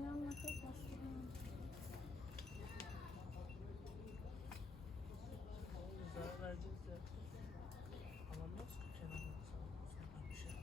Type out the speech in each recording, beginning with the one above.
Ayağımla çok bastırıyorum. Zarar verecek de. Alamaz ki kenara. Sonra bir şey.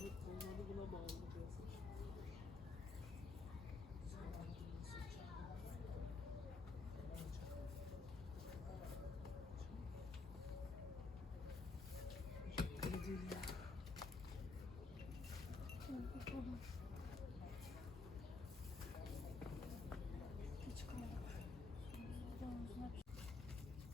Evet, onları buna bağlı diyorsun.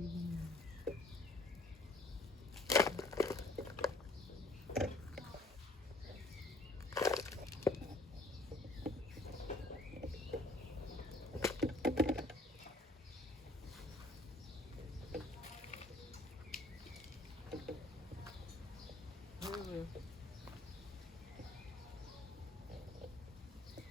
Evet.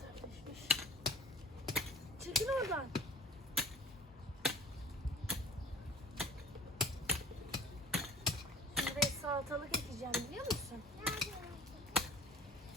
Sertleşmiş. Çekil oradan. Şimdi buraya salatalık ekeceğim biliyor musun?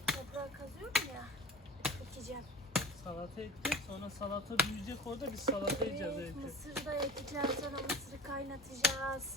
Toprağı kazıyorum ya. Ekeceğim. Salata ektik sonra salata büyüyecek orada biz salata yiyeceğiz Evet, evde. mısır da ektikten sonra mısırı kaynatacağız.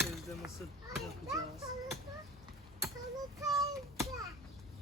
Evde mısır yapacağız.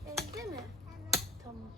Evde mi? Tamam.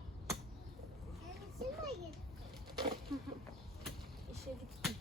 İşe gittim.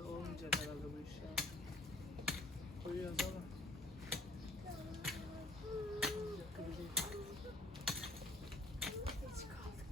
Ve olmayacak herhalde bu iş ya. Koyuyoruz ama. olmayacak gibi değil. Geç kaldık.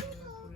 Buraya salla.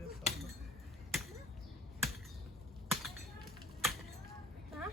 Ha?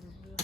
Buraya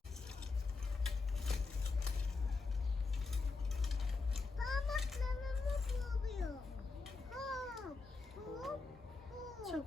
Çok.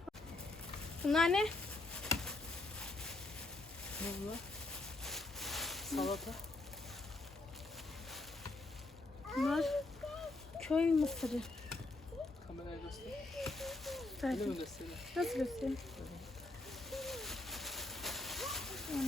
Bunlar ne? Ne bu? Salata. Bunlar köy mısırı. Kameraya göster. Öyle Zaten. mi gösteriyor? Nasıl göstereyim?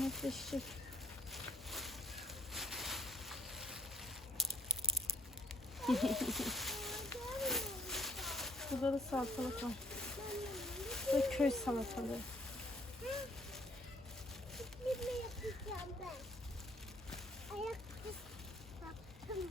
Netleşecek. Burada da salatalık var. Bu köy salatalığı. Ne yapacağım ben? Ayak yaptım.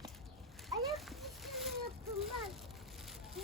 Ayak fıstığını yaptım ben.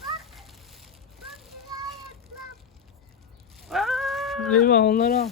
Bak. Bak. Eyvah onları al.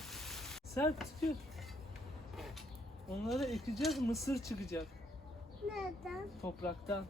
Sert tutuyor. Onları ekeceğiz mısır çıkacak Nereden? topraktan.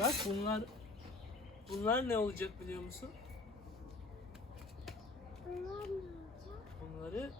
Bak bunlar bu Bunlar ne olacak biliyor musun? Bunları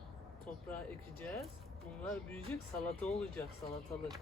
toprağa ekeceğiz. Bunlar büyüyecek salata olacak salatalık.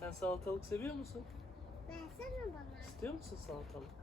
Sen salatalık seviyor musun? Versene bana. İstiyor musun salatalık?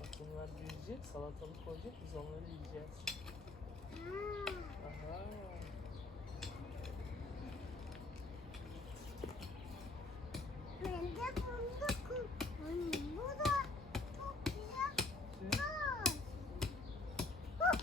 Bak bunlar büyüyecek salatalık olacak biz onları yiyeceğiz. Ha. Aha. Ben de bunu kullanayım. Bu da çok güzel. Aa. Hop.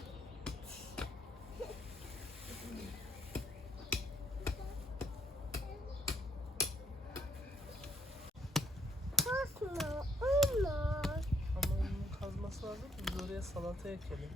Kasma, olmaz. Ama onun kazması lazım. Biz oraya salata ekelim.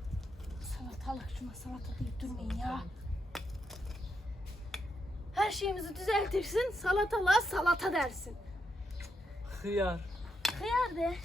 Salatalık şuna salata deyip durmayın ya. Her şeyimizi düzeltirsin, salatalığa salata dersin. Hıyar. Hıyar de.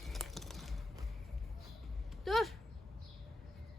Dur.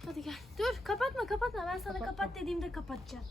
Hadi gel. Dur kapatma kapatma. Ben sana Kapatma. kapat dediğimde kapatacağım.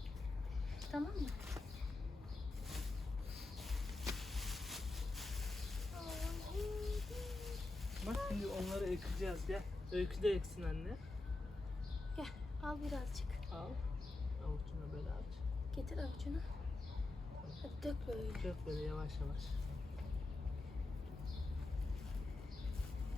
Tamam mı? Bak şimdi onları ekeceğiz. Gel. Öykü de eksin anne. Gel al birazcık. Al. Avucuna böyle aç. Getir avucunu. Hadi dök böyle. Dök böyle yavaş yavaş.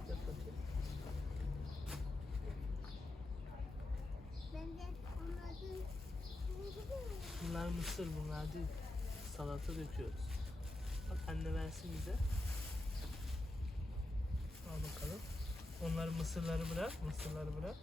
Dök bakayım. Ben de onları Bunlar mısır bunlar değil. Salata döküyoruz. Bak anne versin bize. Al bakalım. Onları mısırları bırak. Mısırları bırak.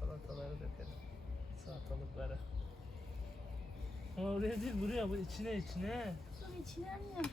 Salataları dökelim. Salatalıkları. Ama oraya değil buraya bu içine içine. Dur içine anne.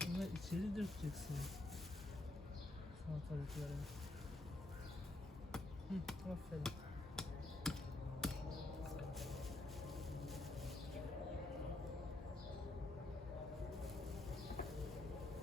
Bunları içeri dökeceksin. Salatalıkları. Hı, aferin.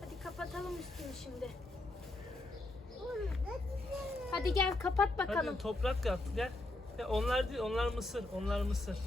Hadi kapatalım üstünü şimdi. Hadi gel kapat bakalım. Hadi toprak yap gel. Ya onlar değil onlar mısır. Onlar mısır.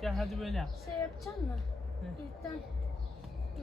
Gel hadi böyle yap. Şey yapacaksın mı? Ne? İlkten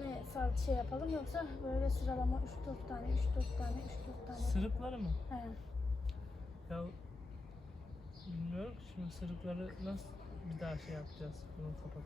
ne salt şey yapalım yoksa böyle sıralama 3-4 tane 3-4 tane 3-4 tane. Sırıkları mı? He. Ya bilmiyorum ki şimdi sırıkları nasıl bir daha şey yapacağız bunu kapatıp.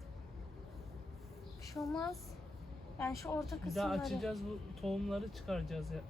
Bir şey olmaz. Yani şu orta Bir daha kısımları. açacağız bu tohumları çıkaracağız ya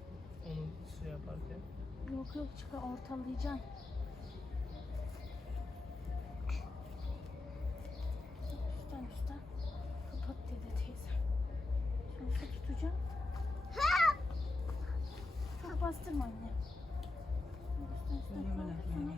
onu şey yaparken. Yok yok çıkar ortalayacaksın. Üstten üstten. Kapat dedi teyze. Şimdi şu tutacağım. Çok bastırma anne. Üstten üstten Böyle böyle koy, böyle sonra böyle.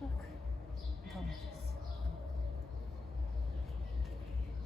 Toprak. Tamam.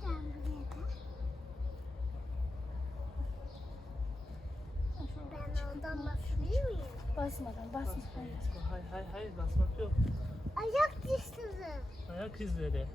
Ben buraya da. Ha, şu Ben çıkıp ondan ne- basmıyor muyum? Basmadan basma. Hayır. Hayır hayır hayır basmak yok. Ayak dişleri. Ayak izleri.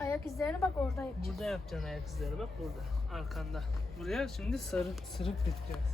Ayak izlerini bak orada yapacağız. Burada yapacaksın ayak izleri bak burada. Arkanda. Buraya şimdi sarı sırık dökeceğiz.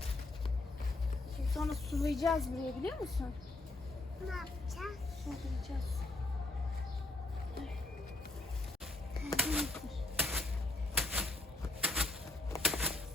Şimdi sonra sulayacağız buraya biliyor musun? Ne yapacağız? Sulayacağız.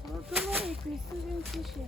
Salatalar ekmişsin benim için şey.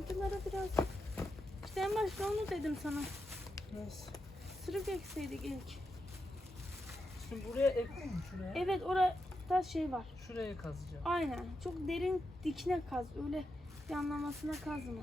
Çıkıntılara biraz işte en başta onu dedim sana. Nasıl? Sırık ekseydik ilk. Şimdi buraya ekleyeyim mi şuraya? Evet orada şey var. Şuraya kazacağım. Aynen. Çok derin dikine kaz. Öyle yanlamasına kazma.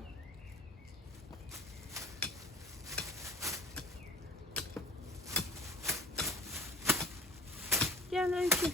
Gel Öykü.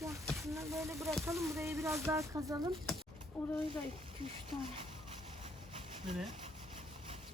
Gel. Şunları böyle bırakalım. Burayı biraz daha kazalım. Orayı da ek. 2 3 tane. Nereye?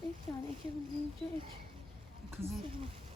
Ek tane. Ekebildiğince ek. Kızım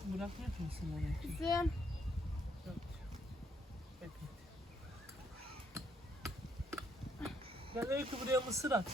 bırakmıyor musun oraya? Kızım. Gel Öykü buraya mısır at.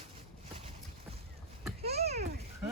Ha,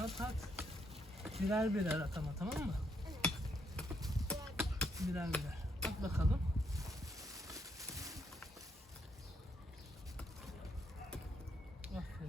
at at. Birer birer at ama tamam mı? Birer birer. At bakalım.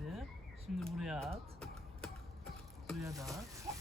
Aferin. Şimdi buraya at. Buraya da at.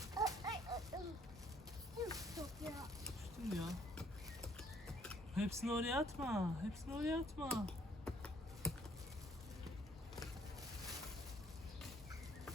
Düştüm ya. Hepsini oraya atma. Hepsini oraya atma.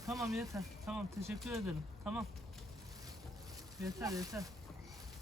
Tamam yeter. Tamam teşekkür ederim. Tamam. Yeter yeter.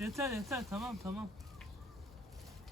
Yeter yeter tamam tamam.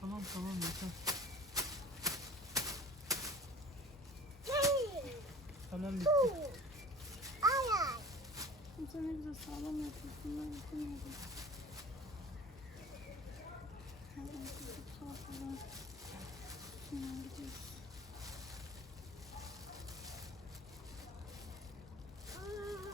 Tamam tamam yeter. Tamam bitti. Ay ay. Sen ne güzel sağlam yapıyorsun. Ben yapamıyorum.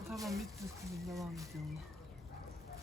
Tamam bitti. Kızım devam et yoluna.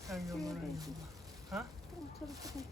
Sen ben yoluna. Ha? O tarafa geç.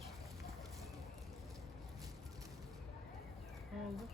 Ne oldu?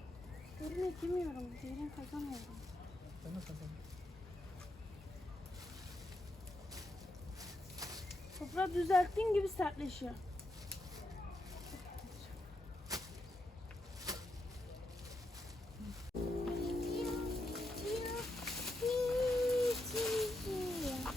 Yerine girmiyorum. Yerine kazanmıyorum. De kazandım. Toprağı düzelttiğin gibi sertleşiyor.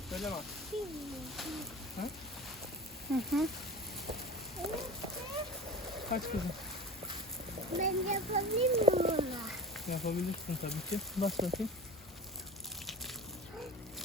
Söyle bak. Hı hı. Kaç kızım? Ben yapabilir miyim bunu? Yapabilirsin tabii ki. Bas bakayım.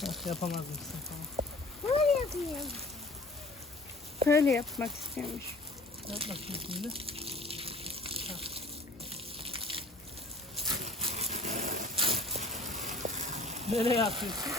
Heh, yapamaz mısın? Tamam. Böyle yapıyorum. Böyle yapmak istiyormuş. Yap bakayım şimdi. Nereye atıyorsun?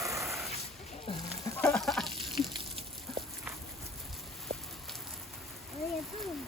Böyle yapayım mı?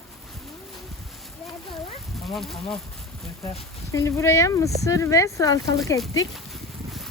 Ver. Tamam tamam. Yeter. Şimdi buraya mısır ve salatalık ektik.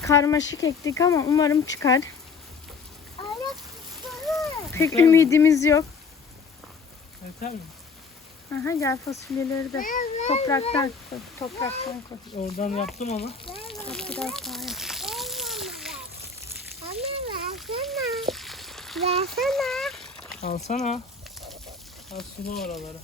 Karmaşık ektik ama umarım çıkar. Pek Güzel mi? ümidimiz yok. Yeter mi? Aha gel fasulyeleri de topraktan koy. Topraktan koy. Oradan yaptım onu. Bak biraz daha yap. versene. Versene. Alsana. Al sulu oraları.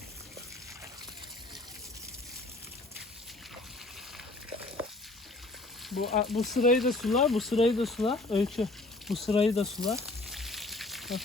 Bu, bu sırayı da sular, bu sırayı da sular. Öykü. Bu sırayı da sular.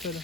Öyle.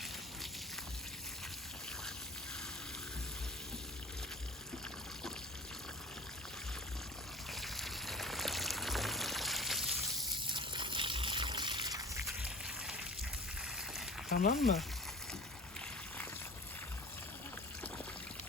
Tamam mı?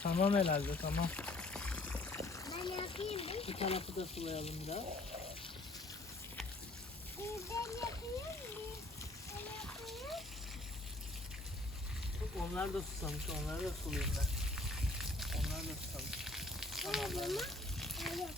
Tamam herhalde tamam. Ben yapayım mı? Bu tarafı da sulayalım biraz. Onlar da susamış, onları da sulayayım ben. Onlar da susamış. Bana. Evet.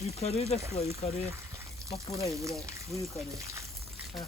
Yukarıyı da sula, yukarıyı. Bak burayı, burayı. Bu yukarıyı. Heh.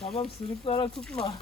Tamam, sırıklara tutma.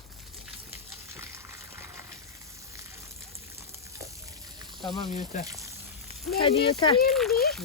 Tamam yeter. Ben Hadi yeter.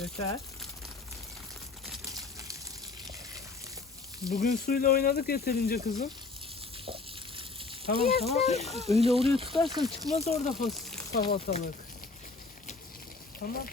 Yeter. Bugün suyla oynadık yeterince kızım. Tamam tamam. Öyle oraya tutarsan çıkmaz orada fas salatalık. Tamam.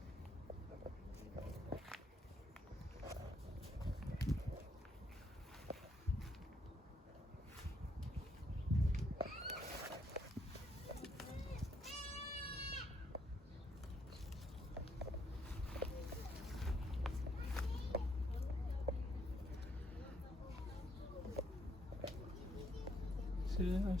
Şöyle aç.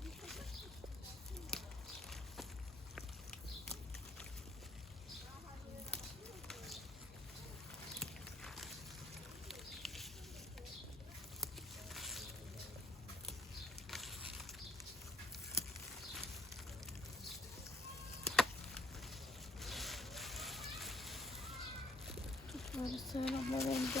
Böyle sığınaklar oldu.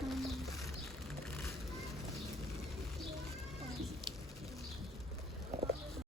Tamam.